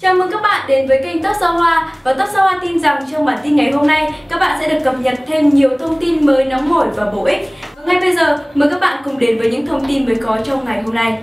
Chào mừng các bạn đến với kênh Top Sao Hoa và Top Sao Hoa tin rằng trong bản tin ngày hôm nay các bạn sẽ được cập nhật thêm nhiều thông tin mới nóng hổi và bổ ích. Và ngay bây giờ mời các bạn cùng đến với những thông tin mới có trong ngày hôm nay.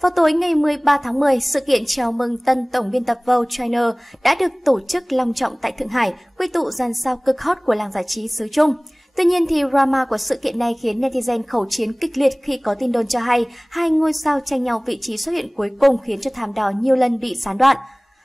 Vào tối ngày 13 tháng 10, sự kiện chào mừng tân tổng biên tập Vogue China đã được tổ chức long trọng tại Thượng Hải, quy tụ dàn sao cực hot của làng giải trí xứ Trung. Tuy nhiên thì drama của sự kiện này khiến netizen khẩu chiến kịch liệt khi có tin đồn cho hay hai ngôi sao tranh nhau vị trí xuất hiện cuối cùng khiến cho thảm đỏ nhiều lần bị gián đoạn.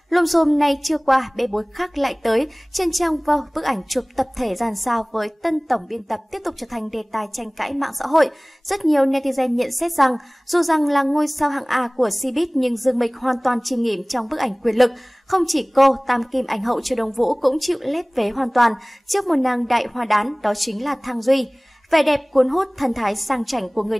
Lùm xùm này chưa qua, bê bối khác lại tới. Trên trang vô bức ảnh chụp tập thể dàn sao với tân tổng biên tập tiếp tục trở thành đề tài tranh cãi mạng xã hội. Rất nhiều netizen nhận xét rằng, dù rằng là ngôi sao hạng A của Cbiz nhưng Dương Mịch hoàn toàn chìm nghỉm trong bức ảnh quyền lực. Không chỉ cô, tam kim ảnh hậu Triều Đồng Vũ cũng chịu lép vế hoàn toàn trước một nàng đại hoa đán, đó chính là Thang Duy. Vẻ đẹp cuốn hút thần thái sang chảnh của người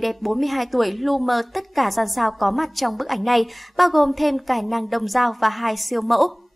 đẹp 42 tuổi lu mờ tất cả gian sao có mặt trong bức ảnh này, bao gồm thêm cả nàng đồng dao và hai siêu mẫu.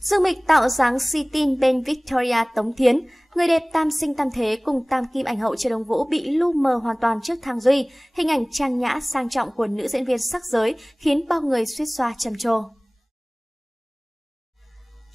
Dương Mịch tạo dáng si tin bên Victoria Tống Thiến, người đẹp tam sinh tam thế cùng tam kim ảnh hậu Trần Đông Vũ bị lu mờ hoàn toàn trước Thang Duy, hình ảnh trang nhã sang trọng của nữ diễn viên sắc giới khiến bao người suýt xoa trầm trồ.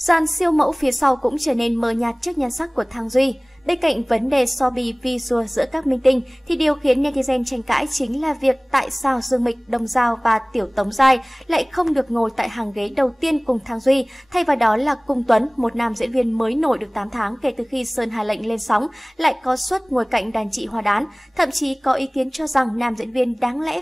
Dàn siêu mẫu phía sau cũng trở nên mờ nhạt trước nhan sắc của Thang Duy. Bên cạnh vấn đề so bì visual giữa các minh tinh, thì điều khiến netizen tranh cãi chính là việc tại sao Dương Mịch, Đông Giao và Tiểu Tống Giai lại không được ngồi tại hàng ghế đầu tiên cùng Thang Duy, thay vào đó là Cung Tuấn, một nam diễn viên mới nổi được 8 tháng kể từ khi Sơn Hà Lệnh lên sóng, lại có suất ngồi cạnh đàn chị Hoa Đán. Thậm chí có ý kiến cho rằng nam diễn viên đáng lẽ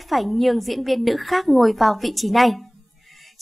phải nhường diễn viên nữ khác ngồi vào vị trí này.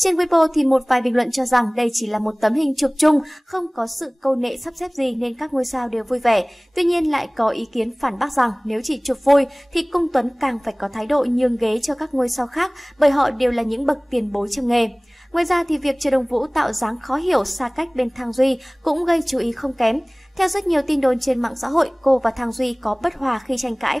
Trên Weibo thì một vài bình luận cho rằng đây chỉ là một tấm hình chụp chung, không có sự câu nệ sắp xếp gì nên các ngôi sao đều vui vẻ. Tuy nhiên lại có ý kiến phản bác rằng nếu chỉ chụp vui thì Cung Tuấn càng phải có thái độ nhường ghế cho các ngôi sao khác bởi họ đều là những bậc tiền bối trong nghề. Ngoài ra thì việc Triệu Đồng Vũ tạo dáng khó hiểu xa cách bên Thang Duy cũng gây chú ý không kém. Theo rất nhiều tin đồn trên mạng xã hội, cô và Thang Duy có bất hòa khi tranh cãi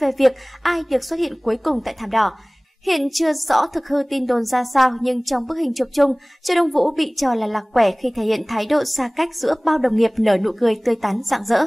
về việc ai được xuất hiện cuối cùng tại thảm đỏ. Hiện chưa rõ thực hư tin đồn ra sao nhưng trong bức hình chụp chung, Trần Đông Vũ bị cho là lạc quẻ khi thể hiện thái độ xa cách giữa bao đồng nghiệp nở nụ cười tươi tắn rạng rỡ.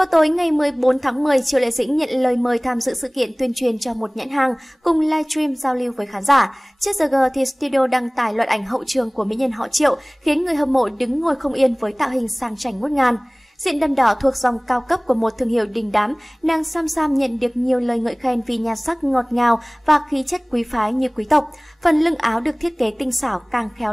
Vào tối ngày 14 tháng 10, Triệu Lệ Dĩnh nhận lời mời tham dự sự kiện tuyên truyền cho một nhãn hàng cùng livestream giao lưu với khán giả. Trước giờ G thì studio đăng tải loạt ảnh hậu trường của mỹ nhân họ Triệu, khiến người hâm mộ đứng ngồi không yên với tạo hình sang chảnh ngút ngàn. Diện đầm đỏ thuộc dòng cao cấp của một thương hiệu đình đám, nàng Sam Sam nhận được nhiều lời ngợi khen vì nhan sắc ngọt ngào và khí chất quý phái như quý tộc. Phần lưng áo được thiết kế tinh xảo càng khéo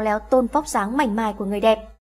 léo tôn vóc dáng mảnh mai của người đẹp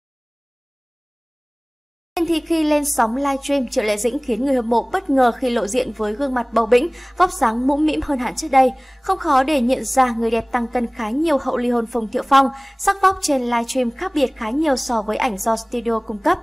thì khi lên sóng livestream, Triệu Lệ Dĩnh khiến người hâm mộ bất ngờ khi lộ diện với gương mặt bầu bĩnh, vóc dáng mũm mĩm hơn hẳn trước đây. Không khó để nhận ra người đẹp tăng cân khá nhiều hậu ly hôn Phùng Thiệu Phong, sắc vóc trên livestream khác biệt khá nhiều so với ảnh do studio cung cấp.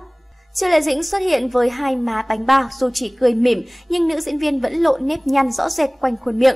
Triệu Lệ Dĩnh xuất hiện với hai má bánh bao dù chỉ cười mỉm nhưng nữ diễn viên vẫn lộ nếp nhăn rõ rệt quanh khuôn miệng.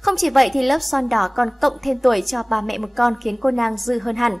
Không chỉ vậy thì lớp son đỏ còn cộng thêm tuổi cho bà mẹ một con khiến cô nàng dư hơn hẳn.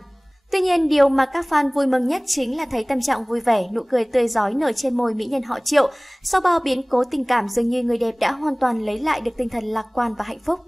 Tuy nhiên, điều mà các fan vui mừng nhất chính là thấy tâm trạng vui vẻ, nụ cười tươi giói nở trên môi mỹ nhân họ Triệu. Sau bao biến cố tình cảm dường như người đẹp đã hoàn toàn lấy lại được tinh thần lạc quan và hạnh phúc.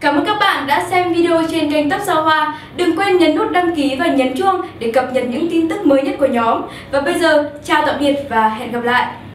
Cảm ơn các bạn đã xem video trên kênh Tóc Sao Hoa. Đừng quên nhấn nút đăng ký và nhấn chuông để cập nhật những tin tức mới nhất của nhóm. Và bây giờ, chào tạm biệt và hẹn gặp lại.